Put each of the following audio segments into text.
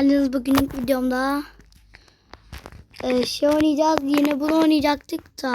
geldiniz bugünlük videomda. Ee, şey oynayacağız. Yine bunu oynayacaktık da.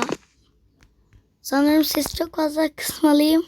Sanırım sesi çok fazla kısmalıyım.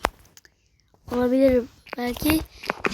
Olabilir belki.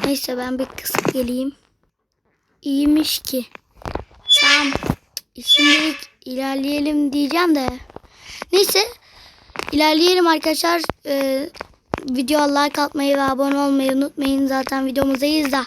Neyse ben bir kısıp geleyim. İyiymiş ki. Tamam. Şimdilik ilerleyelim diyeceğim de. Neyse. İlerleyelim arkadaşlar. Ee, video like atmayı ve abone olmayı unutmayın. Zaten videomuzdayız da.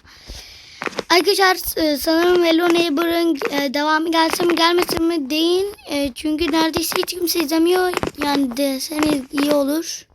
Arkadaşlar e, sanırım Hello Neighbor'ın e, devamı gelsin mi gelmesin mi deyin. E, çünkü neredeyse hiç kimse izlemiyor. Yani deseniz iyi olur.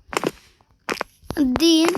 Deyin.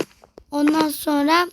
Ondan sonra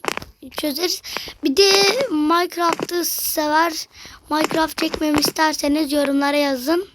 çözeriz. Bir de Minecraft'ı sever. Minecraft çekmemi isterseniz yorumlara yazın.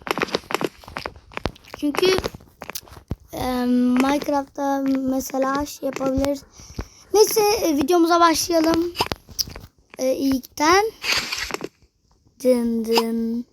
Çünkü e, Minecraft'ta mesela şey yapabiliriz. Neyse videomuza başlayalım. E, ilkten dın dın.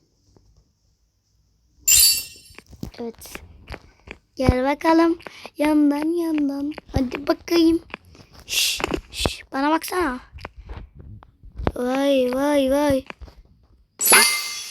Evet. Gel bakalım. Yandan yandan. Hadi bakayım. Şş, şş, bana baksana. Vay vay vay.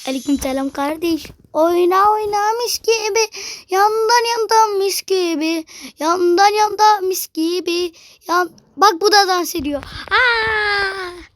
Aleyküm selam kardeş. Oyna oyna mis gibi. Yandan yandan mis gibi. Yandan yandan mis gibi. Yan... Bak bu da dans ediyor. Aa!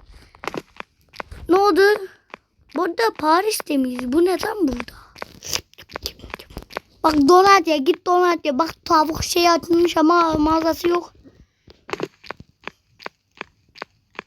Ne oldu? Burada Paris'te miyiz? Bu neden burada? Bak donat ya git donat ya. Bak tavuk şey açılmış ama mağazası yok.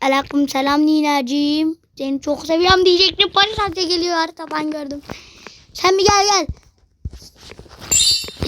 Aleyküm selam Nineciğim. Seni çok seviyorum diyecektim. Paris hatta geliyor harita ben gördüm. Sen bir gel gel.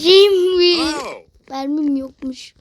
Şimdi mermim yokmuş.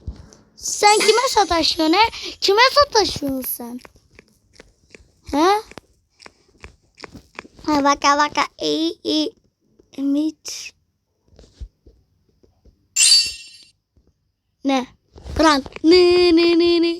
Sen kime sataşıyorsun he? Kime sataşıyorsun sen? He? Ha baka baka iyi iyi. Evet. Ne? Kral. Ne ne ne ne.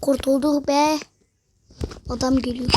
Kurtulduk be. Adam geliyor.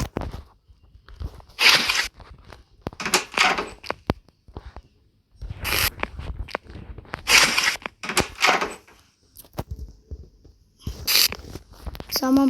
Tamam.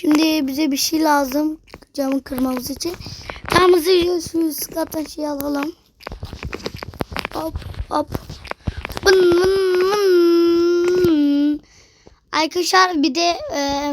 Şimdi bize bir şey lazım. Camı kırmamız için. Camımızı şu üst kattan şey alalım. Hop hop. Bın bın bın. Arkadaşlar bir de e,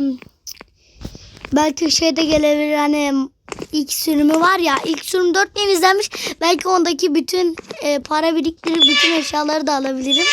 belki şeyde gelebilir hani ilk sürümü var ya ilk sürüm 4 bin izlenmiş. Belki ondaki bütün e, para biriktirip bütün eşyaları da alabilirim.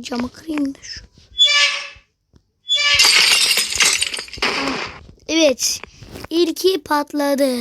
Camı kırayım da şu. Evet. İlki patladı.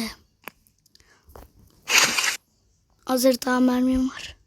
Hazır tam mermim var.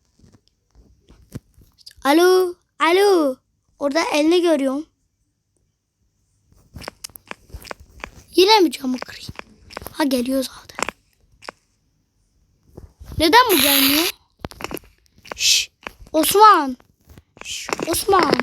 Alo. Alo. Orada elini görüyorum. Yine mi camı kırayım? Ha geliyor zaten. Neden bu gelmiyor? Şş, Osman. Şş, Osman.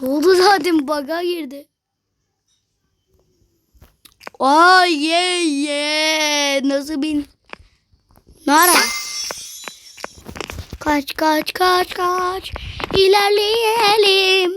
Doldu zaten baga girdi. Ay ye ye. Nasıl bin? Nara. Kaç kaç kaç kaç. İlerleyelim.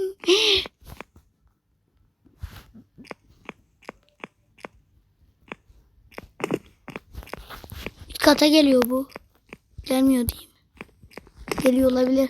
Kata geliyor bu. Gelmiyor mi? Geliyor olabilir.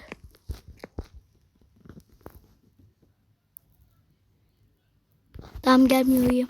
Tamam gelmiyor iyi.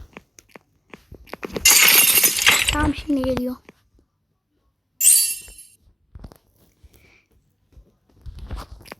Tamam şimdi geliyor.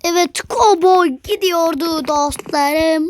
Evet kovboy gidiyordu dostlarım.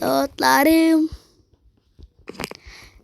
Dostlarım.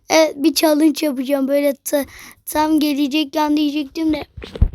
Evet bir challenge yapacağım. Böyle ta- tam gelecek yan diyecektim de.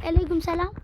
Aleyküm selam.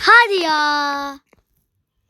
Hadi ya.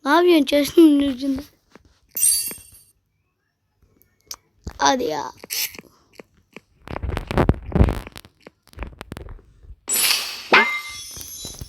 Ne yapıyorsun çarşının ucunda? Hadi ya.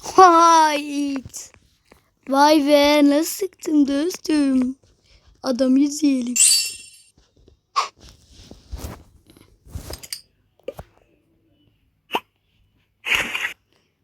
Hayt. Vay be nasıl sıktım dostum. Adam izleyelim.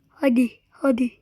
Hadi hadi.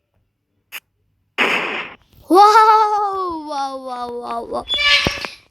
Wow, wow, wow, wow, wow.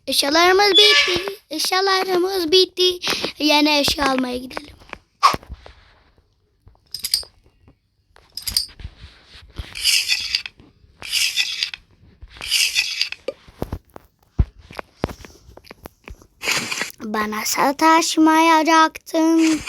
Eşyalarımız bitti. Eşyalarımız bitti. Yeni eşya almaya gidelim. Bana sataşmayacaktın.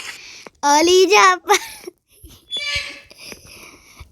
Alacağım.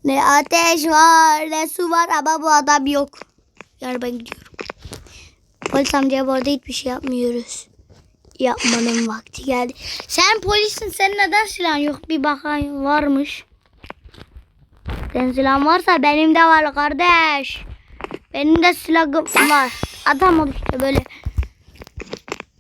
ne ateş var ne su var ama bu adam yok. Yani ben gidiyorum. Polis amcaya bu arada hiçbir şey yapmıyoruz. Yapmanın vakti geldi. Sen polisin sen neden silahın yok? Bir bakayım varmış. Senin silahın varsa benim de var kardeş. Benim de silahım var. Adam ol işte böyle.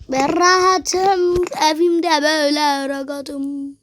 Ben rahatım evimde böyle rahatım.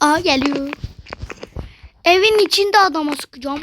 Aha geliyor. Evin içinde adama sıkacağım.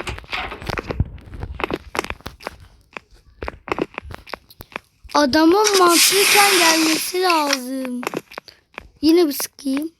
Adamın mantıken gelmesi lazım. Yine bir sıkayım.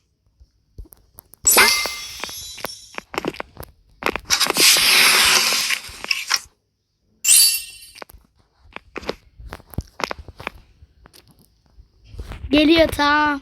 Geliyor tamam.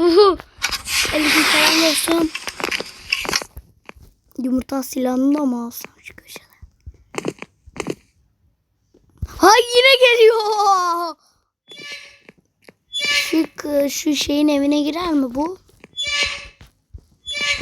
Huhu. Aleyküm selam dostum. Yumurta silahını da mı alsam şu köşede? Ha yine geliyor. Şu, şu şeyin evine girer mi bu?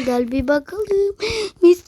Gel bir bakalım. Mis.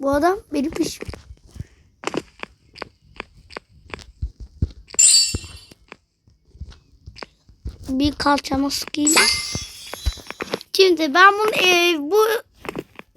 Bu adam benim peşim. Bir kalçama sıkayım. Şimdi ben bunun ev, bu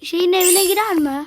şeyin evine girer mi?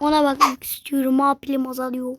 Ona bakmak istiyorum. Apilim azalıyor.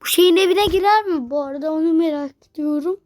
Bu şeyin evine girer mi? Bu arada onu merak ediyorum.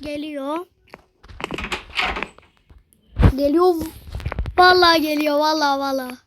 Geliyor. Geliyor. Vallahi geliyor. Vallahi vallahi.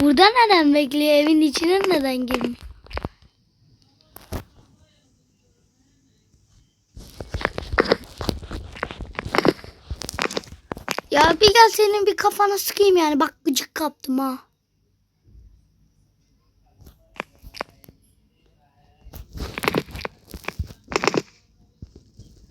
Burada neden bekliyor? Evin içine neden girmiyor? Ya bir gel senin bir kafana sıkayım yani. Bak gıcık kaptım ha.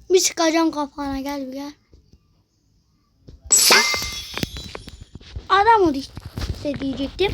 Bir sıkacağım kafana gel bir gel. Adam ol işte diyecektim.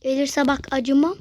Gelirse bak acımam.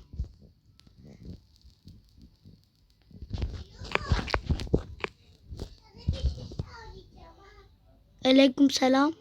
Aleyküm selam.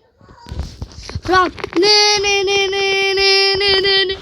Bırak. Ne ne ne ne ne ne ne ne.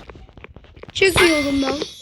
Çıkıyorum ben.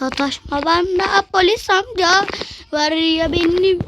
Sataşma benimle polis amca. Var ya benim.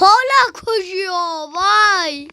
Hala koşuyor. Vay.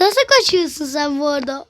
Nasıl kaçıyorsun sen bu arada?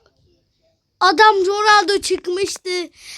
Adam Ronaldo çıkmıştı.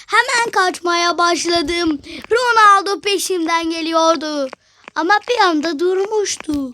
Hemen kaçmaya başladım. Ronaldo peşimden geliyordu. Ama bir anda durmuştu.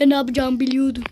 Ben ne yapacağımı biliyordum.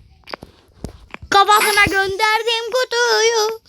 Kafasına gönderdim kutuyu.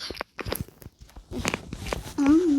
Hmm.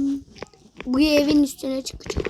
Bu evin üstüne çıkacağım.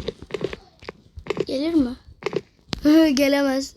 Gelir mi? Gelemez.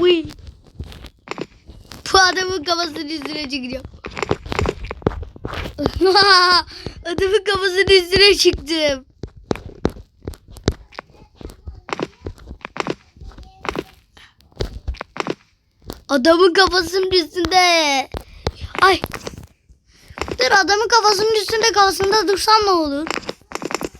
Uy. Bu adamın kafasının üstüne çıkacağım. adamın kafasının üstüne çıktım. Adamın kafasının üstünde. Ay. Dur adamın kafasının üstünde kafasında dursan ne olur?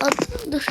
Ad, dur.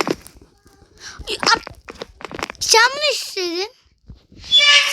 At. Sen bunu istedin.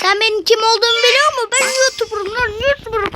Sen benim kim olduğumu biliyor musun? Ben YouTuber'ım lan YouTuber'ım.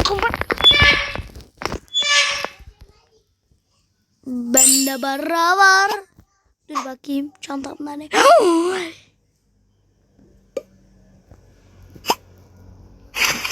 Bende barra var. Dur bakayım çantamda ne?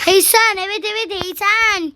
Eysen evet evet Eysen.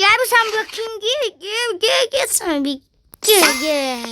Gel bir sen bakayım gel gel gel gel sana bir gel gel.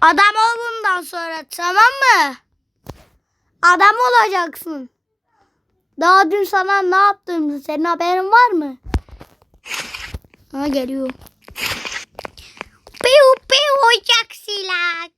Adam ol bundan sonra tamam mı? Adam olacaksın. Daha dün sana ne yaptım? Senin haberin var mı? Ha geliyor. Piu piu uçak silah.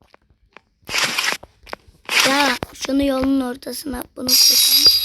Ya şunu yolun ortasına bunu koysam.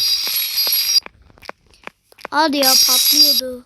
Hadi ya patlıyordu.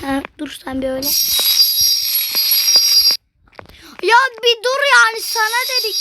Ha, dur sen bir öyle. Ya bir dur yani sana dedik.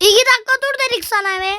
İki dakika dur dedik sana be.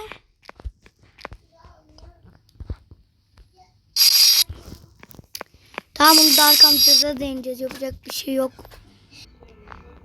Tamam bunu Dark Amca'da deneyeceğiz. Yapacak bir şey yok.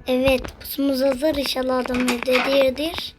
Evet pusumuz hazır. İnşallah adam evdedir.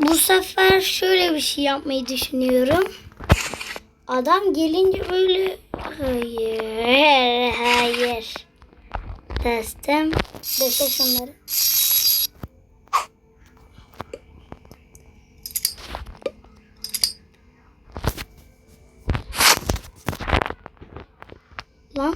Bu sefer şöyle bir şey yapmayı düşünüyorum. Adam gelince böyle hayır hayır. Testim. Bekle şunları. Lan.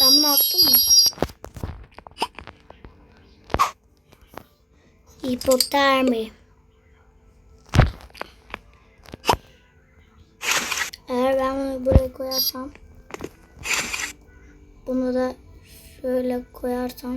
Ben bunu attım mı? Hipotermi. Eğer ben bunu buraya koyarsam bunu da şöyle koyarsam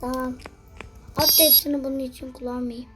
tamam. Hatta hepsini bunun için kullanmayayım.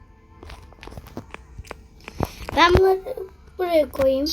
Ben bunları buraya koyayım.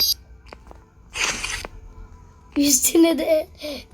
Üstüne de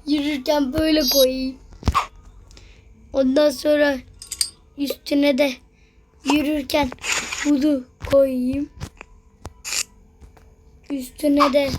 yürürken böyle koyayım. Ondan sonra üstüne de yürürken bunu koyayım. Üstüne de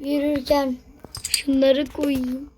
yürürken şunları koyayım.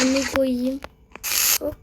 Bunu koyayım. Hop.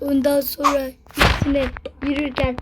Ondan sonra üstüne yürürken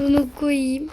bunu koyayım.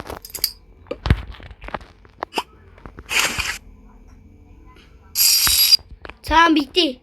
Tamam bitti.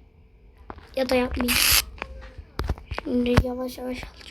Ya da yapmayayım. Şimdi yavaş yavaş alacağım.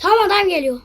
Tamam adam geliyor.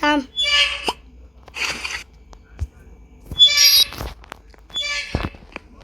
Tamam.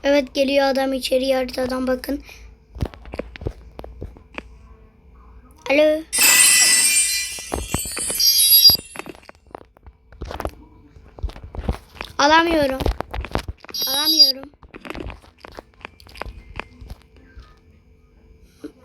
Evet geliyor adam içeri haritadan bakın. Alo. Alamıyorum. Alamıyorum.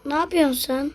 Ne yapıyorsun sen?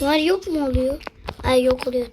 Bunlar yok mu oluyor? Ay yok oluyor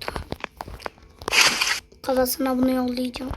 Kafasına bunu yollayacağım.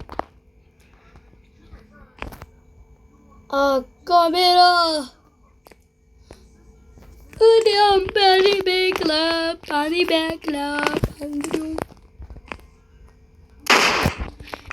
Aa kamera. Hadi beni bekle, beni bekle.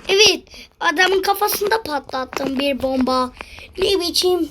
Evet, adamın kafasında patlattım bir bomba. Ne biçim?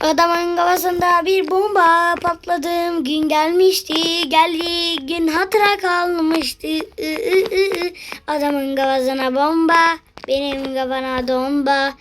Adamın kafasında bir bomba patladım. Gün gelmişti, geldi. Gün hatıra kalmıştı. I, ı, ı, ı. Adamın kafasına bomba, benim kafana domba.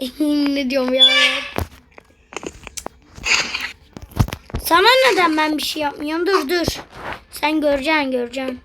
ne diyorum ya? Sana neden ben bir şey yapmıyorum? Dur dur. Sen göreceksin göreceksin.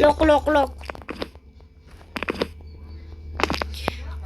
Lok lok lok.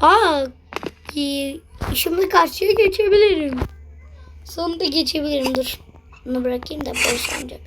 Aa, iyi. şimdi karşıya geçebilirim. Sonunda geçebilirim. Dur. Bunu bırakayım da boşanacak.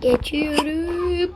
Geçiyorum.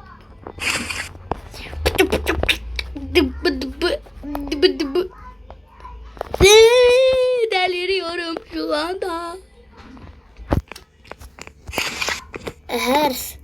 Deliriyorum şu anda. Her.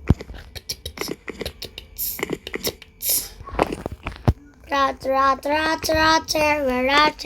Rat rat rat rat rat rat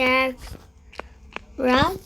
rat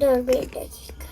Dur bir dakika.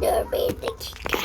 Dur bir dakika.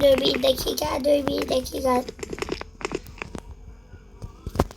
Dur bir dakika, dur bir dakika.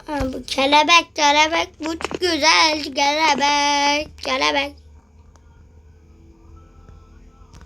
Ha, bu kelebek, kelebek, bu güzel kelebek, kelebek.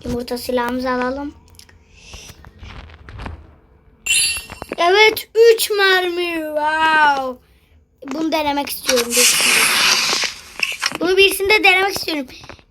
Yumurta silahımızı alalım. Evet 3 mermi. Wow. Bunu denemek istiyorum birisinde. Bunu birisinde denemek istiyorum.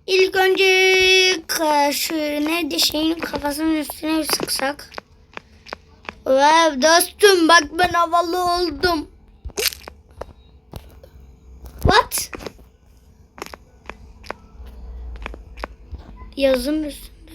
İlk önce karşı neydi şeyin kafasının üstüne sıksak. Wow dostum bak ben havalı oldum. What? Yazın üstünde.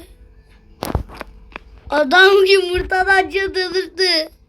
Adam yumurtadan çıldırdı.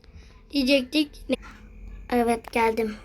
Diyecektik. Evet geldim.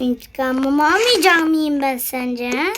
İntikamımı almayacak mıyım ben sence? he?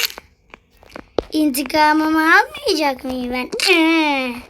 İntikamımı almayacak mıyım ben? Ee.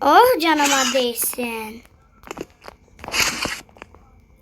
Oh canıma değsin.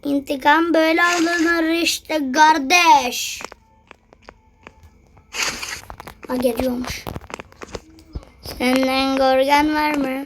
İntikam böyle alınır işte kardeş. Ha geliyormuş. Senden gorgan var mı?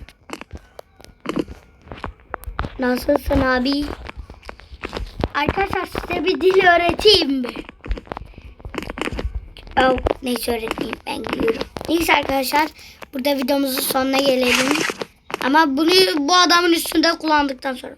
Nasılsın abi? Arkadaşlar size bir dil öğreteyim mi? Oh, neyse öğretmeyeyim ben gidiyorum. Neyse arkadaşlar burada videomuzun sonuna gelelim. Ama bunu bu adamın üstünde kullandıktan sonra.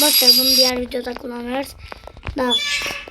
Boşver bunu diğer videoda kullanırız. Tamam.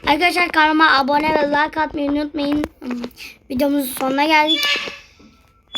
Arkadaşlar kanalıma abone ve like atmayı unutmayın. Hmm, Videomuzun sonuna geldik.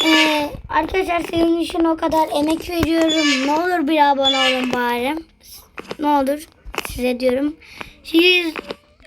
Ee, arkadaşlar senin için o kadar emek veriyorum. Ne olur bir abone olun bari. Ne olur size diyorum. Siz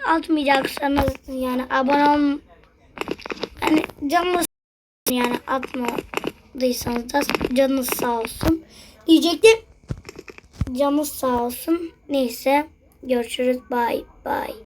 atmayacaksanız yani abone ol yani canınız yani atmadıysanız da canınız sağ olsun. Diyecektim. Canınız sağ olsun. Neyse görüşürüz. Bye bye.